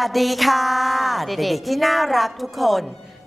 วัสดีค่ะ เด็เด็กกๆๆที่น่ารักทุกคน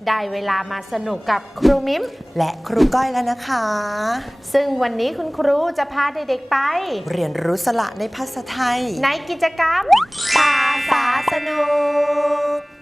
ได้เวลามาสนุกกับครูมิม และครูก้อยแล้วนะคะ ซึ่งวันนี้คุณครูจะพาเด็กๆไป เรียนรู้สละในภาษาไทย ในกิจกรรม ภาษาสนุก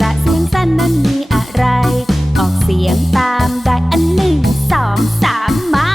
ระเสียงสั้นนั้นมีอะไร ออกเสียงตามได้อันหนึ่งสองสามมา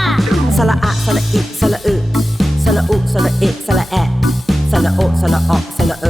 สระอะสระอิสระอึสระอุสระเอกสระแอะสระโอสระออกสระเอ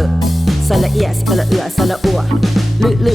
สระเอียสระเอือสระอัวลึลึ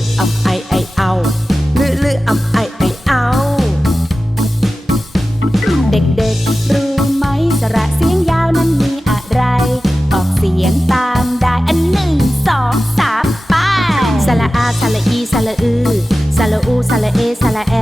สระอีสระอือสระอูสระเอสระแอ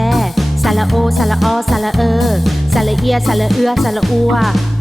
สระโอสระอสระเออสระเอียสระเอือสระอัว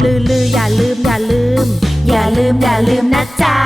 ลือลืออย่าลืมอย่าลืม อย่าลืมอย่าลืมนะจ๊ะ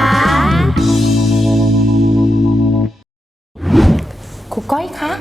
ครูก้อยคะ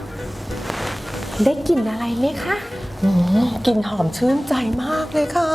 ได้กลิ่นอะไรไหมคะอืมกลิ่นหอมชื่นใจมากเลยค่ะ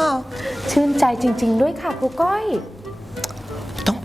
ชื่นใจจริง ๆ ด้วยค่ะครูก้อยต้อง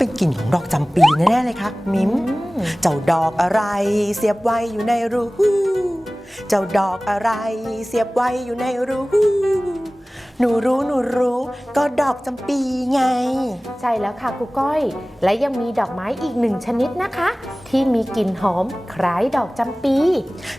เป็นกลิ่นของดอกจำปีแน่ๆเลยค่ะมิมเจ้าดอกอะไร เสียบไว้อยู่ในรูหูเจ้าดอกอะไร เสียบไว้อยู่ในรูหูหนูรู้หนูรู้ก็ดอกจำปีไง ใช่แล้วค่ะครูก้อย และยังมีดอกไม้อีกหนึ่งชนิดนะคะ ที่มีกลิ่นหอมคล้ายดอกจำปี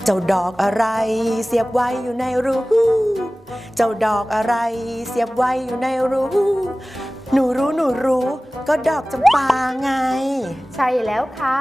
เจ้าดอกอะไร เสียบไว้อยู่ในรูหูเจ้าดอกอะไร เสียบไว้อยู่ในรูหูหนูรู้หนูรู้ ก็ดอกจำปาไง ใช่แล้วค่ะ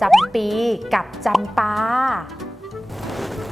จำปีกับจำปา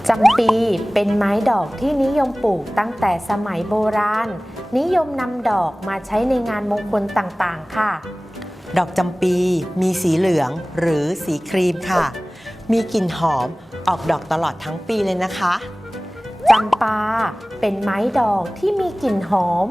จำปีเป็นไม้ดอกที่นิยมปลูกตั้งแต่สมัยโบราณ นิยมนำดอกมาใช้ในงานมงคลต่างๆ ค่ะ ดอกจำปีมีสีเหลืองหรือสีครีมค่ะ มีกลิ่นหอมออกดอกตลอดทั้งปีเลยนะคะ จำปาเป็นไม้ดอกที่มีกลิ่นหอม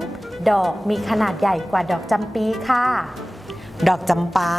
ดอกมีขนาดใหญ่กว่าดอกจำปีค่ะ ดอกจำปา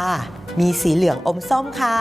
มีสีเหลืองอมส้มค่ะ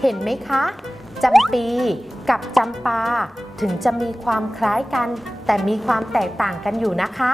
เห็นไหมคะจำปีกับจำปา ถึงจะมีความคล้ายกัน แต่มีความแตกต่างกันอยู่นะคะ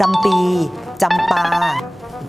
จำปีจำปา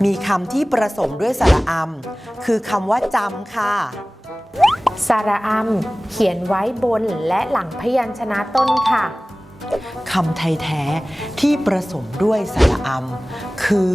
มีคำที่ประสมด้วยสระอำคือคำว่าจำค่ะ สระอัมเขียนไว้บนและหลังพยัญชนะต้นค่ะคำไทยแท้ที่ประสมด้วยสระอำคือ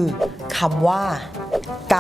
คำว่าก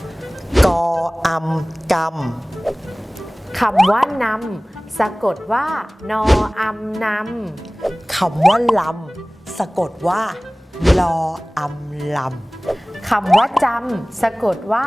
ำกออำกคำว่านำสะกดว่านออัมนำคำว่าลำสะกดว่า ลออำลำคำว่าจำสะกดว่า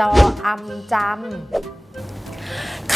จออัมจำ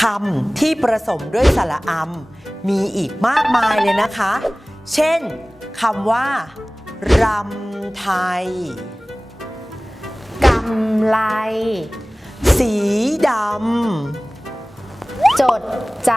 คำที่ประสมด้วยสระอำมีอีกมากมายเลยนะคะ เช่นคำว่ารำไทยำกำไล สีดจดจ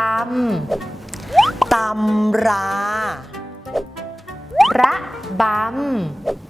ำตำราำระบำ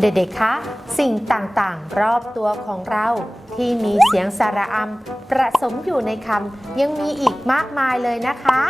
เด็กๆ คะ สิ่งต่างๆ รอบตัวของเราที่มีเสียงสระอัมประสมอยู่ในคำยังมีอีกมากมายเลยนะคะ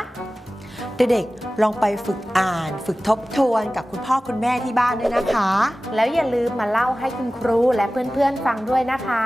เด็กๆ ลองไปฝึกอ่าน ฝึกทบทวนกับคุณพ่อคุณแม่ที่บ้านด้วยนะคะ แล้วอย่าลืมมาเล่าให้คุณครูและเพื่อนๆ ฟังด้วยนะคะ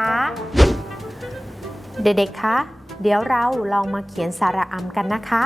เด็กๆ คะ เดี๋ยวเราลองมาเขียนสระอัมกันนะคะ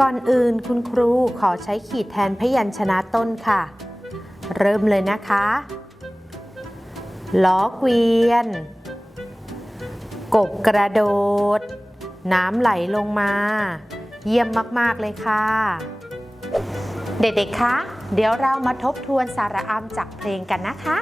ก่อนอื่นคุณครูขอใช้ขีดแทนพยัญชนะต้นค่ะ เริ่มเลยนะคะล้อเกวียน กบกระโดด น้ำไหลลงมา เยี่ยมมาก ๆ เลยค่ะ เด็ก ๆ คะ เดี๋ยวเรามาทบทวนสาระอัมจากเพลงกันนะคะ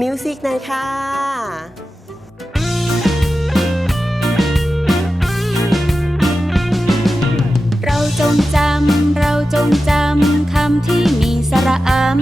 มิวสิกหน่อยค่ะเราจงจำเราจงจำที่มีสระอัม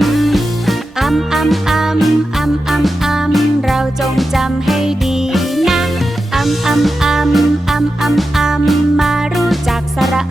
อัมอัมอัมอัมอัมอัมเราจงจำให้ดีนะอัมอัมอัมอัมอัมอัม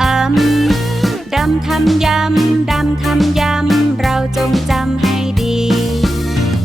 อำดำทำยำดำทำยำเราจงจำให้ดี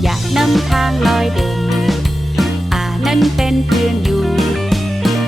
อย่านำทางลอยเด่นอ่านั้นเป็นเพื่อนอยู่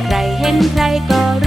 ใครเห็นใครก็รู้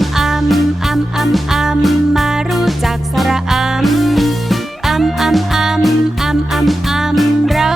ำอำอำอำอำอำอำมารู้จักสระอำอำอำอำอำอำอำเรา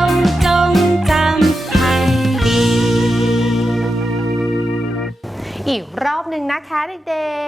จงจำให้ดี อีกรอบหนึ่งนะคะเด็ก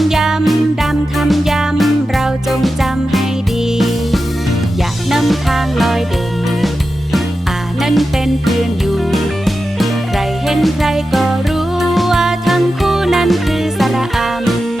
ำยำ ดำทำยำ เราจงจำให้ดี อย่านำทางลอยเด่นอ่านั้นเป็นเพื่อนอยู่ ใครเห็นใครก็รู้ว่าทั้งคู่นั้นคือสระอ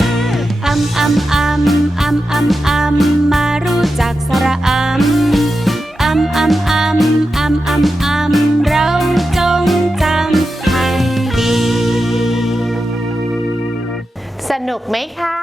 ำอำอำอำอำอำอำมารู้จักสระอำ ไหมคะ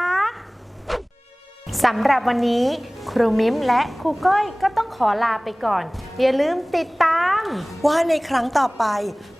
สำหรับวันนี้ครูมิมและครูก้อยก็ต้องขอลาไปก่อน อย่าลืมติดตาม ว่าในครั้งต่อไป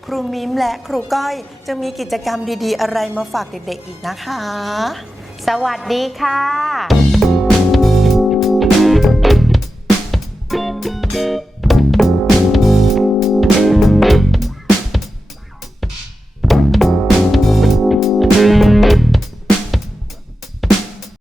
ครูมิมและครูก้อยจะมีกิจกรรมดีๆ อะไรมาฝากเด็กๆอีกนะคะ สวัสดีค่ะ